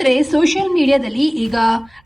ಸ್ನೇಹಿತರೆ ಸೋಷಿಯಲ್ ಮೀಡಿಯಾದಲ್ಲಿ ಈಗ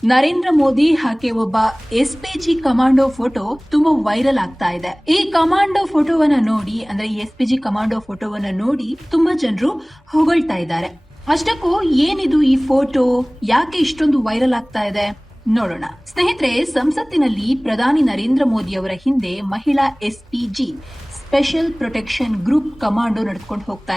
ನರೇಂದ್ರ ಮೋದಿ ಹಾಗೆ ಒಬ್ಬ S P G commando photo ತುಂಬಾ ವೈರಲ್ ಆಗ್ತಾ ಇದೆ. ಈ ಕಮಾಂಡೋ ಫೋಟೋವನ್ನ ನೋಡಿ, ಅಂದ್ರೆ ಎಸ್ ಪಿ ಜಿ ಕಮಾಂಡೋ ಫೋಟೋವನ್ನ ನೋಡಿ ತುಂಬಾ ಜನರು ಹೊಗಳ್ತಾ ಇದ್ದಾರೆ. ಅಷ್ಟಕ್ಕೂ ಏನಿದು ಈ ಫೋಟೋ ಯಾಕೆ ಇಷ್ಟೊಂದು ವೈರಲ್ ಆಗ್ತಾ ಇದೆ? ನೋಡೋಣ. ಸ್ನೇಹಿತರೆ, ಸಂಸತ್ತಿನಲ್ಲಿ ಪ್ರಧಾನಿ ನರೇಂದ್ರ ಮೋದಿ ಅವರ ಹಿಂದೆ ಮಹಿಳಾ SPG special protection group commando ನಡೆದುಕೊಂಡು ಹೋಗ್ತಾ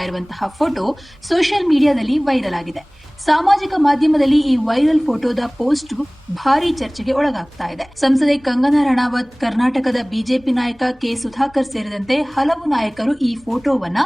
ಇರುವಂತಹ ಫೋಟೋ ಸೋಷಿಯಲ್ ಮೀಡಿಯಾದಲ್ಲಿ ವೈರಲ್ ಆಗಿದೆ. ಸಾಮಾಜಿಕ ಮಾಧ್ಯಮದಲ್ಲಿ ಈ ವೈರಲ್ ಫೋಟೋದ ಪೋಸ್ಟ್ ಭಾರಿ ಚರ್ಚೆಗೆ ಒಳಗಾಗ್ತಾ ಇದೆ. ಸಂಸದೆ ಕಂಗನಾ ರಣಾವತ್, ಕರ್ನಾಟಕದ ಬಿಜೆಪಿ ನಾಯಕ ಕೆ ಸುಧಾಕರ್ ಸೇರಿದಂತೆ ಹಲವು ನಾಯಕರು ಈ ಫೋಟೋವನ್ನ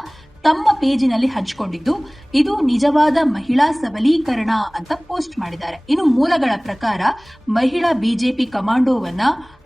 ತಮ್ಮ ಪೇಜಿನಲ್ಲಿ ಹಂಚಿಕೊಂಡಿದ್ದು, ಇದು ನಿಜವಾದ ಮಹಿಳಾ ಸಬಲೀಕರಣ ಅಂತ ಪೋಸ್ಟ್ ಮಾಡಿದ್ದಾರೆ. ಇನ್ನು ಮೂಲಗಳ ಪ್ರಕಾರ, ಮಹಿಳಾ ಬಿಜೆಪಿ ಕಮಾಂಡೋವನ್ನ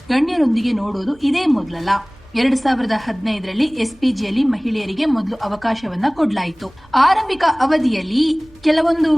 ಗಣ್ಯರೊಂದಿಗೆ ನೋಡೋದು ಇದೇ ಮೊದಲಲ್ಲ. ಎರಡ್ ಸಾವಿರದ ಹದಿನೈದರಲ್ಲಿ ಎಸ್ಪಿಜಿಯಲ್ಲಿ ಮಹಿಳೆಯರಿಗೆ ಮೊದಲು ಅವಕಾಶವನ್ನ ಕೊಡಲಾಯಿತು. ಆರಂಭಿಕ ಅವಧಿಯಲ್ಲಿ ಕೆಲವೊಂದು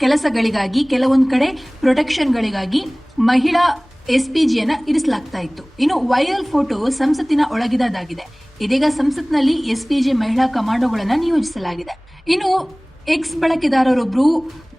ಕೆಲಸಗಳಿಗಾಗಿ, ಕೆಲವೊಂದು ಕಡೆ ಪ್ರೊಟೆಕ್ಷನ್ಗಳಿಗಾಗಿ ಮಹಿಳಾ ಎಸ್ಪಿಜಿಯನ್ನ ಇರಿಸಲಾಗ್ತಾ ಇತ್ತು. ಇನ್ನು ವೈರಲ್ ಫೋಟೋ ಸಂಸತ್ತಿನ ಒಳಗಿದಾಗಿದೆ ಇದೀಗ ಸಂಸತ್ನಲ್ಲಿ ಎಸ್ಪಿಜಿ ಮಹಿಳಾ ಕಮಾಂಡೋಗಳನ್ನ ನಿಯೋಜಿಸಲಾಗಿದೆ. ಇನ್ನು ಎಕ್ಸ್ ಬಳಕೆದಾರರೊಬ್ಬರು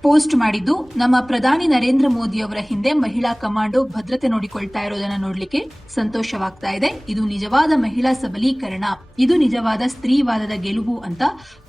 ಪೋಸ್ಟ್ ಮಾಡಿದ್ದು ನಮ್ಮ ಪ್ರಧಾನಿ ನರೇಂದ್ರ ಮೋದಿ ಅವರ ಹಿಂದೆ ಮಹಿಳಾ ಕಮಾಂಡೋ ಭದ್ರತೆ ನೋಡಿಕೊಳ್ತಾ ಇರೋದನ್ನ ನೋಡ್ಲಿಕ್ಕೆ ಸಂತೋಷವಾಗ್ತಾ ಇದೆ. ಇದು ನಿಜವಾದ ಮಹಿಳಾ ಸಬಲೀಕರಣ. ಇದು ನಿಜವಾದ ಸ್ತ್ರೀವಾದದ ಗೆಲುವು ಅಂತ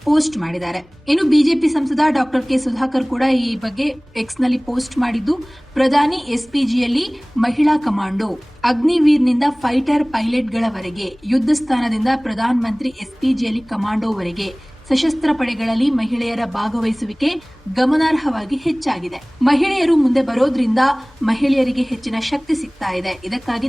ಪೋಸ್ಟ್ ಮಾಡಿದ್ದಾರೆ. ಇನ್ನು ಬಿಜೆಪಿ ಸಂಸದ ಡಾಕ್ಟರ್ ಕೆ ಸುಧಾಕರ್ ಕೂಡ ಈ ಬಗ್ಗೆ ಎಕ್ಸ್ನಲ್ಲಿ ಪೋಸ್ಟ್ ಮಾಡಿದ್ದು ಪ್ರಧಾನಿ ಎಸ್ಪಿಜಿಯಲ್ಲಿ ಮಹಿಳಾ ಕಮಾಂಡೋ, ಅಗ್ನಿವೀರ್ನಿಂದ ಫೈಟರ್ ಪೈಲಟ್ಗಳವರೆಗೆ ಯುದ್ಧ ಸ್ಥಾನದಿಂದ ಪ್ರಧಾನಮಂತ್ರಿ ಎಸ್ಪಿಜಿಯಲ್ಲಿ ಕಮಾಂಡೋವರೆಗೆ ಸಶಸ್ತ್ರ ಪಡೆಗಳಲ್ಲಿ ಮಹಿಳೆಯರ ಭಾಗವಹಿಸುವಿಕೆ ಗಮನಾರ್ಹವಾಗಿ ಹೆಚ್ಚಾಗಿದೆ. ಮಹಿಳೆಯರು ಮುಂದೆ ಬರೋದ್ರಿಂದ ಮಹಿಳೆಯರಿಗೆ ಹೆಚ್ಚಿನ ಶಕ್ತಿ ಸಿಗ್ತಾ ಇದೆ. ಇದಕ್ಕಾಗಿ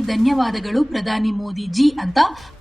ಧನ್ಯವಾದಗಳು ಪ್ರಧಾನಿ ಮೋದಿ ಜಿ ಅಂತ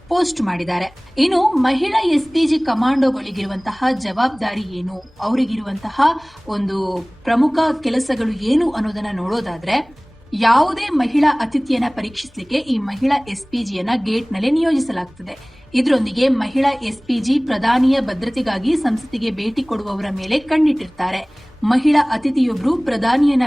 ಪೋಸ್ಟ್ ಮಾಡಿದ್ದಾರೆ. ಇನ್ನು ಮಹಿಳಾ ಎಸ್ಪಿಜಿ ಕಮಾಂಡೋಗಳಿಗಿರುವಂತಹ ಜವಾಬ್ದಾರಿ ಏನು? ಅವರಿಗಿರುವಂತಹ ಒಂದು ಪ್ರಮುಖ ಕೆಲಸಗಳು ಏನು ಅನ್ನೋದನ್ನ ನೋಡೋದಾದ್ರೆ ಯಾವುದೇ ಮಹಿಳಾ ಅತಿಥಿಯನ್ನ ಪರೀಕ್ಷಿಸಲಿಕ್ಕೆ ಈ ಮಹಿಳಾ ಎಸ್ಪಿಜಿಯನ್ನ ಗೇಟ್ನಲ್ಲಿ ನಿಯೋಜಿಸಲಾಗುತ್ತದೆ ಇದರೊಂದಿಗೆ ಮಹಿಳಾ ಎಸ್ಪಿಜಿ ಪ್ರಧಾನಿಯ ಭದ್ರತೆಗಾಗಿ ಸಂಸತ್ತಿಗೆ ಭೇಟಿ ಕೊಡುವವರ ಮೇಲೆ ಕಣ್ಣಿಟ್ಟಿರ್ತಾರೆ. ಮಹಿಳಾ ಅತಿಥಿಯೊಬ್ಬರು ಪ್ರಧಾನಿಯನ್ನ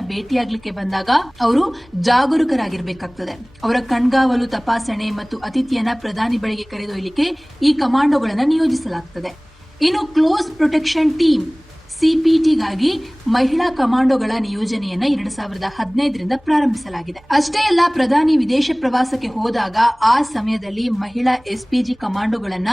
ಭೇಟಿಯಾಗ್ಲಿಕ್ಕೆ ಬಂದಾಗ ಅವರು ಜಾಗರೂಕರಾಗಿರ್ಬೇಕಾಗ್ತದೆ. ಅವರ ಕಣ್ಗಾವಲು ತಪಾಸಣೆ ಮತ್ತು ಅತಿಥಿಯನ್ನ ಪ್ರಧಾನಿ ಬಳಿಗೆ ಕರೆದೊಯ್ಯಲಿಕ್ಕೆ ಈ ಕಮಾಂಡೋಗಳನ್ನ ನಿಯೋಜಿಸಲಾಗುತ್ತದೆ ಇನ್ನು ಕ್ಲೋಸ್ ಪ್ರೊಟೆಕ್ಷನ್ ಟೀಮ್ ಸಿಪಿಟಿಗಾಗಿ ಮಹಿಳಾ ಕಮಾಂಡೋಗಳ ನಿಯೋಜನೆಯನ್ನ ಎರಡ್ ಸಾವಿರದ ಹದಿನೈದರಿಂದ ಪ್ರಾರಂಭಿಸಲಾಗಿದೆ. ಅಷ್ಟೇ ಅಲ್ಲ, ಪ್ರಧಾನಿ ವಿದೇಶ ಪ್ರವಾಸಕ್ಕೆ ಹೋದಾಗ ಆ ಸಮಯದಲ್ಲಿ ಮಹಿಳಾ ಎಸ್ಪಿಜಿ ಕಮಾಂಡೋಗಳನ್ನ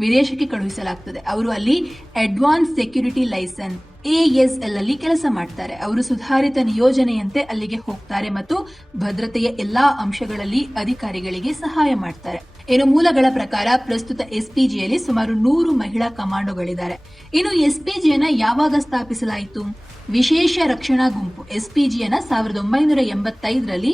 ವಿದೇಶಕ್ಕೆ ಕಳುಹಿಸಲಾಗುತ್ತದೆ ಅವರು ಅಲ್ಲಿ ಅಡ್ವಾನ್ಸ್ ಸೆಕ್ಯೂರಿಟಿ ಲೈಸೆನ್ಸ್ ಎಎಸ್ಎಲ್ ಅಲ್ಲಿ ಕೆಲಸ ಮಾಡ್ತಾರೆ. ಅವರು ಸುಧಾರಿತ ನಿಯೋಜನೆಯಂತೆ ಅಲ್ಲಿಗೆ ಹೋಗ್ತಾರೆ ಮತ್ತು ಭದ್ರತೆಯ ಎಲ್ಲಾ ಅಂಶಗಳಲ್ಲಿ ಅಧಿಕಾರಿಗಳಿಗೆ ಸಹಾಯ ಮಾಡ್ತಾರೆ. ಇನ್ನು ಮೂಲಗಳ ಪ್ರಕಾರ ಪ್ರಸ್ತುತ ಎಸ್ಪಿಜಿಯಲ್ಲಿ ಸುಮಾರು ನೂರು ಮಹಿಳಾ ಕಮಾಂಡೋಗಳಿದ್ದಾರೆ. ಇನ್ನು ಎಸ್ಪಿಜಿಯನ್ನ ಯಾವಾಗ ಸ್ಥಾಪಿಸಲಾಯಿತು? ವಿಶೇಷ ರಕ್ಷಣಾ ಗುಂಪು ಎಸ್ಪಿಜಿಯನ್ನ ಸಾವಿರದ ಒಂಬೈನೂರ ಎಂಬತ್ತೈದರಲ್ಲಿ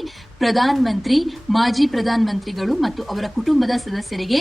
ಪ್ರಧಾನ ಮಂತ್ರಿ ಮಾಜಿ ಪ್ರಧಾನ ಮಂತ್ರಿಗಳು ಮತ್ತು ಅವರ ಕುಟುಂಬದ ಸದಸ್ಯರಿಗೆ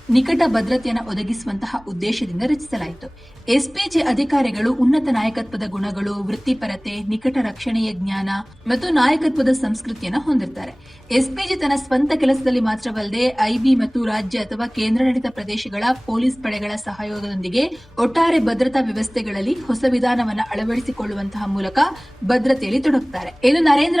ನಿಕಟ ಭದ್ರತೆಯನ್ನು ಒದಗಿಸುವಂತಹ ಉದ್ದೇಶದಿಂದ ರಚಿಸಲಾಯಿತು. ಎಸ್ಪಿಜಿ ಅಧಿಕಾರಿಗಳು ಉನ್ನತ ನಾಯಕತ್ವದ ಗುಣಗಳು, ವೃತ್ತಿಪರತೆ, ನಿಕಟ ರಕ್ಷಣೆಯ ಜ್ಞಾನ ಮತ್ತು ನಾಯಕತ್ವದ ಸಂಸ್ಕೃತಿಯನ್ನು ಹೊಂದಿರ್ತಾರೆ ಎಸ್ಪಿಜಿ ತನ್ನ ಸ್ವಂತ ಕೆಲಸದಲ್ಲಿ ಮಾತ್ರವಲ್ಲದೆ ಐಬಿ ಮತ್ತು ರಾಜ್ಯ ಅಥವಾ ಕೇಂದ್ರಾಡಳಿತ ಪ್ರದೇಶಗಳ ಪೊಲೀಸ್ ಪಡೆಗಳ ಸಹಯೋಗದೊಂದಿಗೆ ಒಟ್ಟಾರೆ ಭದ್ರತಾ ವ್ಯವಸ್ಥೆಗಳಲ್ಲಿ ಹೊಸ ವಿಧಾನವನ್ನು ಅಳವಡಿಸಿಕೊಳ್ಳುವಂತಹ ಮೂಲಕ ಭದ್ರತೆಯಲ್ಲಿ ತೊಡಗುತ್ತಾರೆ ಇನ್ನು ನರೇಂದ್ರ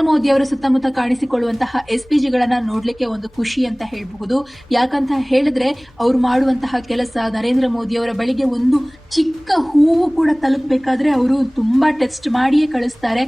ಮೋದಿ ಅವರು ಸುತ್ತಮುತ್ತ ಕಾಣಿಸಿಕೊಳ್ಳುವಂತಹ ಎಸ್ಪಿಜಿಗಳನ್ನ ನೋಡ್ಲಿಕ್ಕೆ ಒಂದು ಖುಷಿ ಅಂತ ಹೇಳಬಹುದು. ಯಾಕಂತ ಹೇಳಿದ್ರೆ ಅವ್ರು ಮಾಡುವಂತಹ ಕೆಲಸ ನರೇಂದ್ರ ಮೋದಿ ಅವರ ಬಳಿಗೆ ಒಂದು ಚಿಕ್ಕ ಹೂವು ಕೂಡ ತಲುಪಬೇಕಾದ್ರೆ ಅವರು ತುಂಬಾ ಟೆಸ್ಟ್ ಮಾಡಿಯೇ ಕಳಿಸ್ತಾರೆ.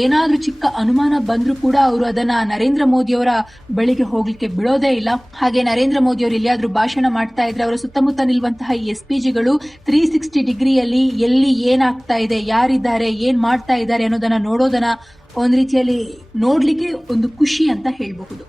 ಏನಾದ್ರೂ ಚಿಕ್ಕ ಅನುಮಾನ ಬಂದರೂ ಕೂಡ ಅವರು ಅದನ್ನ ನರೇಂದ್ರ ಮೋದಿ ಅವರ ಬಳಿಗೆ ಹೋಗ್ಲಿಕ್ಕೆ ಬಿಡೋದೇ ಇಲ್ಲ. ಹಾಗೆ ನರೇಂದ್ರ ಮೋದಿ ಅವರು ಎಲ್ಲಿಯಾದ್ರೂ ಭಾಷಣ ಮಾಡ್ತಾ ಇದ್ರೆ ಅವರ ಸುತ್ತಮುತ್ತ ನಿಲ್ಲುವಂತಹ ಎಸ್ ಪಿ ಜಿಗಳು ತ್ರೀ ಸಿಕ್ಸ್ಟಿ ಡಿಗ್ರಿಯಲ್ಲಿ ಎಲ್ಲಿ ಏನಾಗ್ತಾ ಇದೆ, ಯಾರಿದ್ದಾರೆ, ಏನ್ ಮಾಡ್ತಾ ಇದ್ದಾರೆ ಅನ್ನೋದನ್ನ ನೋಡೋದನ್ನ ಒಂದ್ ರೀತಿಯಲ್ಲಿ ನೋಡ್ಲಿಕ್ಕೆ ಒಂದು ಖುಷಿ ಅಂತ ಹೇಳಬಹುದು.